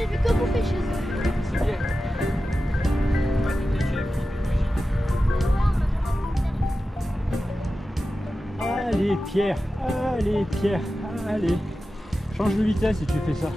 j'ai vu que chez eux. Allez Pierre, allez Pierre, allez. Change de vitesse si tu fais ça.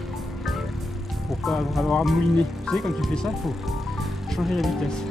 Pour pas avoir à mouliner. Tu sais quand tu fais ça, faut changer la vitesse.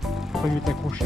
Faut pas que je vais t'accrocher.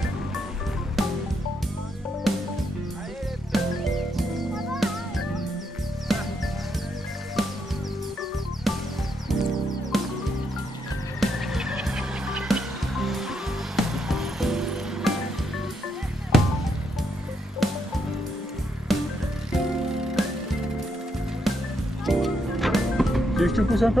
Tu veux que je te pousse un peu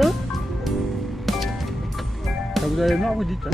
Quand vous avez marre, vous dites. hein.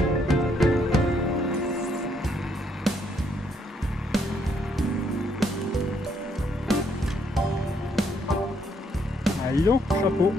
Ah, donc, chapeau.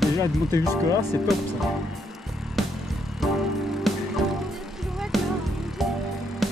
Déjà, de monter jusque là, c'est top ça.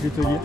Je vais te dire.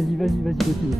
Vas-y, vas-y, vas-y, continue.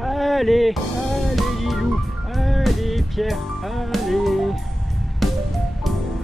Allez, allez Lilou, allez Pierre, allez.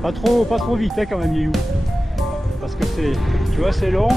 Pas trop, pas trop vite hein, quand même Lilou. Parce que c'est, tu vois, c'est long.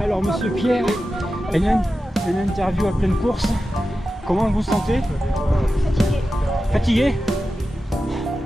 Alors Monsieur Pierre, une interview à pleine course. Comment vous sentez Fatigué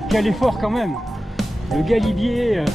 Quel effort quand même Le galibier, euh,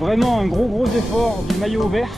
vraiment un gros gros effort du maillot vert.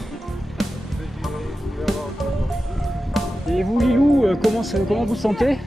Et vous Lilou, euh, comment, vous sentez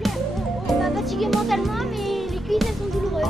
On m'a fatigué mentalement, mais les cuisses elles sont douloureuses.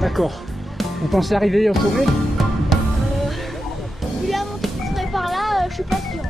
D'accord. Vous pensez arriver au sommet Vu la montée qui serait par là, euh, je suis pas sûre.